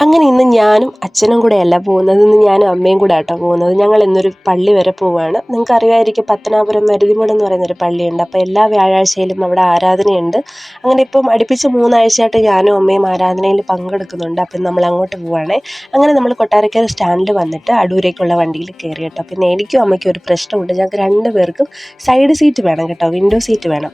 അങ്ങനെ ഇന്ന് ഞാനും അച്ഛനും കൂടെ അല്ല പോകുന്നത്. ഇന്ന് ഞാനും അമ്മയും കൂടെ ആട്ടോ പോകുന്നത്. ഞങ്ങൾ ഇന്നൊരു പള്ളി വരെ പോവുകയാണ്. നിങ്ങൾക്ക് അറിയാമായിരിക്കും പത്തനാപുരം മരുതിമൂട് എന്ന് പറയുന്നൊരു പള്ളിയുണ്ട്. അപ്പോൾ എല്ലാ വ്യാഴാഴ്ചയിലും അവിടെ ആരാധനയുണ്ട്. അങ്ങനെ ഇപ്പം അടുപ്പിച്ച് മൂന്നാഴ്ചയായിട്ട് ഞാനും അമ്മയും ആരാധനയിൽ പങ്കെടുക്കുന്നുണ്ട്. അപ്പം നമ്മൾ അങ്ങോട്ട് പോവുകയാണേ. അങ്ങനെ നമ്മൾ കൊട്ടാരക്കര സ്റ്റാൻഡിൽ വന്നിട്ട് അടൂരേക്കുള്ള വണ്ടിയിൽ കയറി കേട്ടോ. പിന്നെ എനിക്കും അമ്മയ്ക്കും ഒരു പ്രശ്നമുണ്ട്. ഞങ്ങൾക്ക് രണ്ട് പേർക്കും സൈഡ് സീറ്റ് വേണം കേട്ടോ. വിൻഡോ സീറ്റ് വേണം.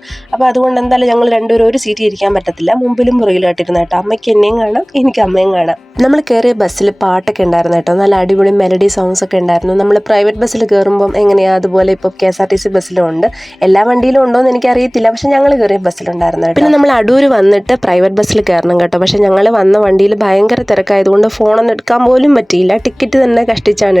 അപ്പോൾ അതുകൊണ്ട് എന്തായാലും ഞങ്ങൾ രണ്ടുപേരും ഒരു സീറ്റ് ഇരിക്കാൻ പറ്റത്തില്ല. മുമ്പിലും പുറകിലായിട്ടിരുന്ന കേട്ടോ. അമ്മയ്ക്ക് എന്നെയും കാണാം എനിക്ക് അമ്മയും കാണാം. നമ്മൾ കയറിയ ബസ്സിൽ പാട്ടൊക്കെ ഉണ്ടായിരുന്നു കേട്ടോ. നല്ല അടിപൊളി മെലഡി സോങ്സ് ഒക്കെ ഉണ്ടായിരുന്നു. നമ്മൾ പ്രൈവറ്റ് ബസ്സിൽ കയറുമ്പം എങ്ങനെയാ? അതുപോലെ ഇപ്പോൾ K S R T C ബസ്സിലും ഉണ്ട്. എല്ലാ വണ്ടിയിലും ഉണ്ടോ എന്ന് എനിക്ക് അറിയത്തില്ല പക്ഷെ ഞങ്ങൾ കയറിയ ബസ്സിലുണ്ടായിരുന്നു പിന്നെ നമ്മൾ അടൂർ വന്നിട്ട് പ്രൈവറ്റ് ബസ്സിൽ കയറണം കേട്ടോ. പക്ഷെ ഞങ്ങൾ വന്ന വണ്ടിയിൽ ഭയങ്കര തിരക്കായതുകൊണ്ട് ഫോണൊന്നും എടുക്കാൻ പോലും പറ്റിയില്ല. ടിക്കറ്റ് തന്നെ കഷ്ടിച്ചാണ്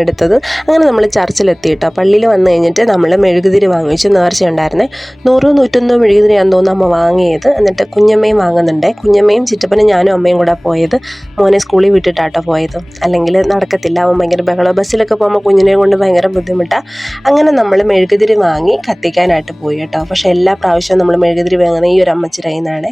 എടുത്തത്. അങ്ങനെ നമ്മൾ ചർച്ചിലെത്തി കേട്ടോ. പള്ളിയിൽ വന്നു കഴിഞ്ഞിട്ട് നമ്മൾ മെഴുകുതിരി വാങ്ങിച്ചു നേർച്ച ഉണ്ടായിരുന്നേ. നൂറോ നൂറ്റൊന്നോ മെഴുകുതിരിയാന്ന് തോന്നുന്നു അമ്മ വാങ്ങിയത്. എന്നിട്ട് കുഞ്ഞമ്മയും വാങ്ങുന്നുണ്ടേ. കുഞ്ഞമ്മയും ചിറ്റപ്പനും ഞാനും അമ്മയും കൂടെ പോയത് മോനെ സ്കൂളിൽ വിട്ടിട്ടാട്ടോ പോയത്. അല്ലെങ്കിൽ നടക്കത്തില്ല അവൻ ഭയങ്കര ബഹളം. ബസ്സിലൊക്കെ പോകുമ്പോൾ കുഞ്ഞിനെ കൊണ്ട് ഭയങ്കര ബുദ്ധിമുട്ടാണ് അങ്ങനെ നമ്മൾ മെഴുകുതിരി വാങ്ങി കത്തിക്കാനായിട്ട് പോയി കേട്ടോ. പക്ഷേ എല്ലാ പ്രാവശ്യവും നമ്മൾ മെഴുകുതിരി വാങ്ങുന്ന ഈ ഒരു അമ്മച്ചിയുടെ നിന്നാണ്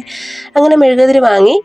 അങ്ങനെ മെഴുകുതിരി വാങ്ങി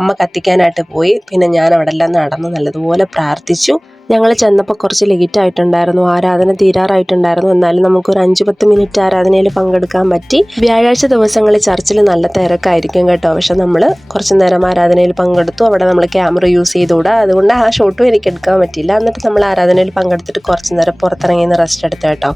അമ്മ കത്തിക്കാനായിട്ട് പോയി. പിന്നെ ഞാൻ അവിടെ എല്ലാം നടന്ന് നല്ലതുപോലെ പ്രാർത്ഥിച്ചു. ഞങ്ങൾ ചെന്നപ്പോൾ കുറച്ച് ലേറ്റ് ആയിട്ടുണ്ടായിരുന്നു. ആരാധന തീരാറായിട്ടുണ്ടായിരുന്നു. എന്നാലും നമുക്കൊരു അഞ്ച് പത്ത് മിനിറ്റ് ആരാധനയിൽ പങ്കെടുക്കാൻ പറ്റി. വ്യാഴാഴ്ച ദിവസങ്ങളിൽ ചർച്ചിൽ നല്ല തിരക്കായിരിക്കും കേട്ടോ. പക്ഷെ നമ്മൾ കുറച്ച് നേരം ആരാധനയിൽ പങ്കെടുത്തു. അവിടെ നമ്മൾ ക്യാമറ യൂസ് ചെയ്തുകൂടാ. അതുകൊണ്ട് ആ ഷോട്ടും എനിക്ക് എടുക്കാൻ പറ്റിയില്ല. എന്നിട്ട് നമ്മൾ ആരാധനയിൽ പങ്കെടുത്തിട്ട് കുറച്ച് നേരം പുറത്തിറങ്ങി നിന്ന് റെസ്റ്റ് എടുത്തു കേട്ടോ.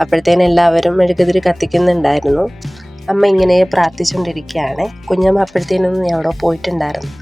അപ്പോഴത്തേനും എല്ലാവരും മെഴുകുതിരി കത്തിക്കുന്നുണ്ടായിരുന്നു. അമ്മ ഇങ്ങനെ പ്രാർത്ഥിച്ചുകൊണ്ടിരിക്കുകയാണ്. കുഞ്ഞമ്മ അപ്പോഴത്തേനൊന്നും എവിടെ പോയിട്ടുണ്ടായിരുന്നു.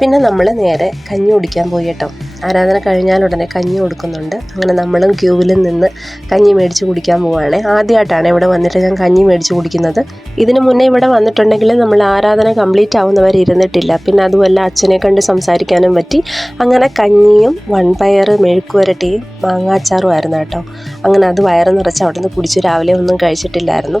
പിന്നെ നമ്മൾ നേരെ കഞ്ഞി കുടിക്കാൻ പോയി കേട്ടോ. ആരാധന കഴിഞ്ഞാൽ ഉടനെ കഞ്ഞി കൊടുക്കുന്നുണ്ട്. അങ്ങനെ നമ്മളും ക്യൂവിൽ നിന്ന് കഞ്ഞി മേടിച്ച് കുടിക്കാൻ പോവുകയാണ് ആദ്യമായിട്ടാണ് ഇവിടെ വന്നിട്ട് ഞാൻ കഞ്ഞി മേടിച്ച് കുടിക്കുന്നത്. ഇതിന് മുന്നേ ഇവിടെ വന്നിട്ടുണ്ടെങ്കിൽ നമ്മൾ ആരാധന കംപ്ലീറ്റ് ആവുന്നവരെ ഇരുന്നിട്ടില്ല. പിന്നെ അതുമല്ല അച്ഛനെ കണ്ട് സംസാരിക്കാനും പറ്റി. അങ്ങനെ കഞ്ഞിയും വൺപയർ മെഴുക്കുവരട്ടിയും മാങ്ങാച്ചാറും ആയിരുന്നു കേട്ടോ. അങ്ങനെ അത് വയറ് നിറച്ച് അവിടെ നിന്ന് കുടിച്ച് രാവിലെ ഒന്നും കഴിച്ചിട്ടില്ലായിരുന്നു.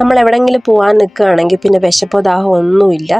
നമ്മൾ എവിടെയെങ്കിലും പോകാൻ നിൽക്കുകയാണെങ്കിൽ പിന്നെ വിശപ്പോ ദാഹം ഒന്നുമില്ല.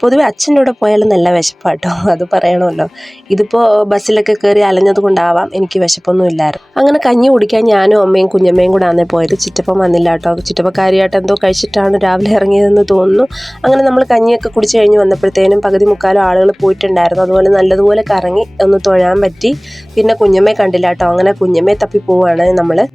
പൊതുവെ അച്ഛന്റെ കൂടെ പോയാലും നല്ല വിശപ്പാട്ടോ. അത് പറയണമല്ലോ. ഇതിപ്പോൾ ബസ്സിലൊക്കെ കയറി അലഞ്ഞത് കൊണ്ടാവാം എനിക്ക് വിശപ്പൊന്നും ഇല്ലായിരുന്നു അങ്ങനെ കഞ്ഞി കുടിക്കാൻ ഞാനും അമ്മയും കുഞ്ഞമ്മയും കൂടെ ആണേ പോയത്. ചിറ്റപ്പം വന്നില്ല കേട്ടോ. ചിറ്റപ്പക്കാരിയായിട്ട് എന്തോ കഴിച്ചിട്ടാണ് രാവിലെ ഇറങ്ങിയതെന്ന് തോന്നുന്നു. അങ്ങനെ നമ്മൾ കഞ്ഞിയൊക്കെ കുടിച്ച് കഴിഞ്ഞ് വന്നപ്പോഴത്തേനും പകുതി മുക്കാലും ആളുകൾ പോയിട്ടുണ്ടായിരുന്നു. അതുപോലെ നല്ലതുപോലെ കറങ്ങി ഒന്ന് തൊഴാൻ പറ്റി. പിന്നെ കുഞ്ഞമ്മയെ കണ്ടില്ല കേട്ടോ. അങ്ങനെ കുഞ്ഞമ്മയെ തപ്പി പോവുകയാണ് നമ്മൾ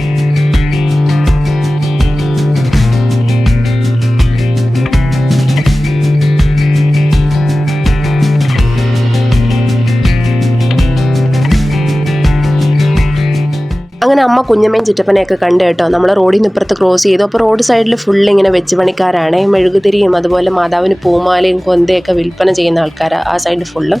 അങ്ങനെ അമ്മ കുഞ്ഞമ്മയും ചിറ്റപ്പനെയൊക്കെ കണ്ടു കേട്ടോ. നമ്മൾ റോഡിൽ നിന്ന് ഇപ്പുറത്ത് ക്രോസ് ചെയ്തു. അപ്പോൾ റോഡ് സൈഡിൽ ഫുൾ ഇങ്ങനെ വെച്ച് പണിക്കാരാണ്. മെഴുകുതിരിയും അതുപോലെ മാതാവിന് പൂമാലയും കൊന്തയൊക്കെ വിൽപ്പന ചെയ്യുന്ന ആൾക്കാരാണ് ആ സൈഡ് ഫുള്ളും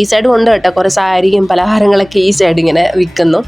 ഈ സൈഡും ഉണ്ട് കേട്ടോ. കുറേ സാരിയും പലഹാരങ്ങളൊക്കെ ഈ സൈഡ് ഇങ്ങനെ വിൽക്കുന്നു.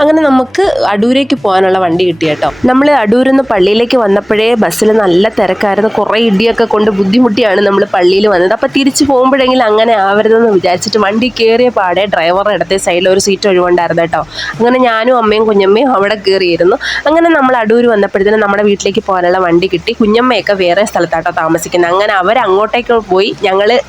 അങ്ങനെ നമുക്ക് അടൂരേക്ക് പോകാനുള്ള വണ്ടി കിട്ടി കേട്ടോ. നമ്മൾ അടൂരിൽ നിന്ന് പള്ളിയിലേക്ക് വന്നപ്പോഴേ ബസ്സിൽ നല്ല തിരക്കായിരുന്നു. കുറേ ഇടിയൊക്കെ കൊണ്ട് ബുദ്ധിമുട്ടിയാണ് നമ്മൾ പള്ളിയിൽ വന്നത്. അപ്പോൾ തിരിച്ചു പോകുമ്പോഴെങ്കിലും അങ്ങനെ ആവരുതെന്ന് വിചാരിച്ചിട്ട് വണ്ടി കയറിയ പാടെ ഡ്രൈവറുടെ അടുത്ത സൈഡിൽ ഒരു സീറ്റ് ഒഴിവുണ്ടായിരുന്നു കേട്ടോ. അങ്ങനെ ഞാനും അമ്മയും കുഞ്ഞമ്മയും അവിടെ കയറിയിരുന്നു. അങ്ങനെ നമ്മൾ അടൂർ വന്നപ്പോഴത്തേനും നമ്മുടെ വീട്ടിലേക്ക് പോകാനുള്ള വണ്ടി കിട്ടി. കുഞ്ഞമ്മയൊക്കെ വേറെ സ്ഥലത്താട്ടോ താമസിക്കുന്നത്. അങ്ങനെ അവർ അങ്ങോട്ടേക്ക് പോയി ഞങ്ങൾ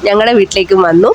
ഞങ്ങളുടെ വീട്ടിലേക്കും വന്നു.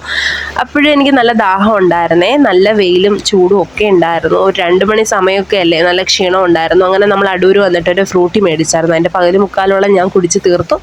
അപ്പോഴും എനിക്ക് നല്ല ദാഹം ഉണ്ടായിരുന്നേ. നല്ല വെയിലും ചൂടും ഒക്കെ ഉണ്ടായിരുന്നു. ഒരു രണ്ട് മണി സമയമൊക്കെ അല്ലേ? നല്ല ക്ഷീണം ഉണ്ടായിരുന്നു. അങ്ങനെ നമ്മൾ അടൂർ വന്നിട്ട് ഒരു ഫ്രൂട്ടി മേടിച്ചായിരുന്നു. അതിന്റെ പകുതി മുക്കാലോളം ഞാൻ കുടിച്ച് തീർത്തു.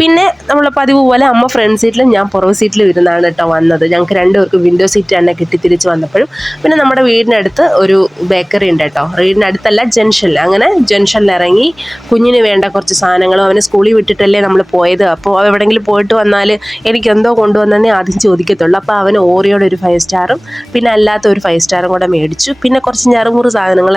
പിന്നെ നമ്മൾ പതിവ് പോലെ അമ്മ ഫ്രണ്ട് സീറ്റിലും ഞാൻ പുറവ് സീറ്റിലും ഇരുന്നാണ് കേട്ടോ വന്നത്. ഞങ്ങൾക്ക് രണ്ടുപേർക്ക് വിൻഡോ സീറ്റ് തന്നെ കിട്ടി തിരിച്ച് വന്നപ്പോഴും. പിന്നെ നമ്മുടെ വീടിനടുത്ത് ഒരു ബേക്കറി ഉണ്ട് കേട്ടോ. വീടിനടുത്തല്ല ജംഗ്ഷനിൽ അങ്ങനെ ജംഗ്ഷനിൽ ഇറങ്ങി കുഞ്ഞിന് വേണ്ട കുറച്ച് സാധനങ്ങളും അവനെ സ്കൂളിൽ വിട്ടിട്ടല്ലേ നമ്മൾ പോയത്. അപ്പോൾ എവിടെയെങ്കിലും പോയിട്ട് വന്നാൽ എനിക്ക് എന്തോ കൊണ്ടുവന്നേ ആദ്യം ചോദിക്കത്തുള്ളൂ. അപ്പോൾ അവന് ഓറിയോടെ ഒരു ഫൈവ് സ്റ്റാറും പിന്നെ അല്ലാത്ത ഒരു ഫൈവ് സ്റ്റാറും കൂടെ മേടിച്ചു. പിന്നെ കുറച്ച് ഞറുമുറു സാധനങ്ങൾ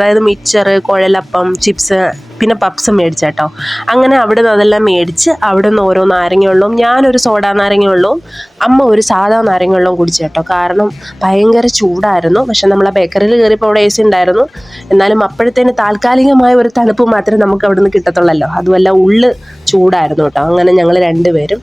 അതായത് മിക്സർ കുഴലപ്പം ചിപ്സ് പിന്നെ പപ്സ് മേടിച്ചേട്ടോ അങ്ങനെ അവിടെ നിന്ന് അതെല്ലാം മേടിച്ച് അവിടെ നിന്ന് ഓരോ നാരങ്ങ വെള്ളവും ഞാനൊരു സോഡ നാരങ്ങ വെള്ളവും അമ്മ ഒരു സാധാ നാരങ്ങ വെള്ളവും കുടിച്ചേട്ടോ കാരണം ഭയങ്കര ചൂടായിരുന്നു. പക്ഷെ നമ്മളെ ബേക്കറിയിൽ കയറിയപ്പോൾ അവിടെ എ സി ഉണ്ടായിരുന്നു. എന്നാലും അപ്പോഴത്തേന് താൽക്കാലികമായ ഒരു തണുപ്പ് മാത്രമേ നമുക്ക് അവിടെ നിന്ന് കിട്ടത്തുള്ളല്ലോ. അതുമല്ല ഉള്ള് ചൂടായിരുന്നു കേട്ടോ. അങ്ങനെ ഞങ്ങൾ രണ്ടുപേരും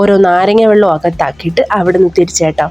ഓരോ നാരങ്ങ വെള്ളവും അകത്താക്കിയിട്ട് അവിടെ നിന്ന് തിരിച്ചേട്ടോ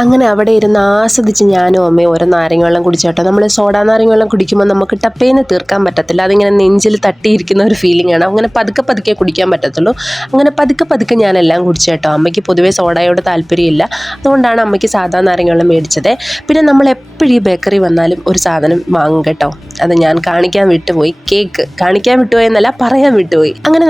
അങ്ങനെ അവിടെ ഇരുന്ന് ആസ്വദിച്ച് ഞാനും അമ്മയും ഓരോ നാരങ്ങ വെള്ളം കുടിച്ചോട്ടെ നമ്മൾ സോഡാ നാരങ്ങ വെള്ളം കുടിക്കുമ്പോൾ നമുക്ക് ടപ്പേനെ തീർക്കാൻ പറ്റത്തില്ല. അതിങ്ങനെ നെഞ്ചിൽ തട്ടിയിരിക്കുന്ന ഒരു ഫീലിംഗ് ആണ്. അങ്ങനെ പതുക്കെ പതുക്കെ കുടിക്കാൻ പറ്റത്തുള്ളൂ. അങ്ങനെ പതുക്കെ പതുക്കെ ഞാനെല്ലാം കുടിച്ചേട്ടോ അമ്മയ്ക്ക് പൊതുവേ സോഡയോട് താല്പര്യമില്ല. അതുകൊണ്ടാണ് അമ്മയ്ക്ക് സാധാ നാരങ്ങ വെള്ളം മേടിച്ചത്. പിന്നെ നമ്മൾ എപ്പോഴും ഈ ബേക്കറി വന്നാലും ഒരു സാധനം വാങ്ങും കേട്ടോ. അത് ഞാൻ കാണിക്കാൻ വിട്ടുപോയി. കേക്ക് കാണിക്കാൻ വിട്ടുപോയി എന്നല്ല പറയാൻ വിട്ടുപോയി. അങ്ങനെ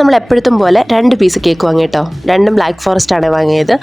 നമ്മൾ എപ്പോഴത്തും പോലെ രണ്ട് പീസ് കേക്ക് വാങ്ങി കേട്ടോ രണ്ടും ബ്ലാക്ക് ഫോറസ്റ്റ് ആണ് വാങ്ങിയത്.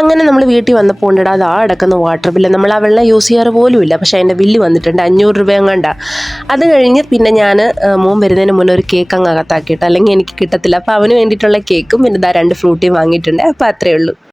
അങ്ങനെ നമ്മൾ വീട്ടിൽ വന്നപ്പോൾ ഉണ്ടടാ അത് ആ കിടക്കുന്ന വാട്ടർ ബില്ല് നമ്മൾ ആ വെള്ളം യൂസ് ചെയ്യാറ് പോലും ഇല്ല പക്ഷേ അതിന്റെ ബില്ല് വന്നിട്ടുണ്ട് അഞ്ഞൂറ് രൂപ എങ്ങാണ്ടാ. അത് കഴിഞ്ഞ് പിന്നെ ഞാൻ മോൻ വരുന്നതിന് മുന്നേ ഒരു കേക്ക് അങ്ങ് അല്ലെങ്കിൽ എനിക്ക് കിട്ടത്തില്ല. അപ്പോൾ അവന് വേണ്ടിയിട്ടുള്ള കേക്കും പിന്നെ ഇതാ രണ്ട് ഫ്രൂട്ടിയും വാങ്ങിയിട്ടുണ്ട്. അപ്പോൾ അത്രയേ ഉള്ളൂ.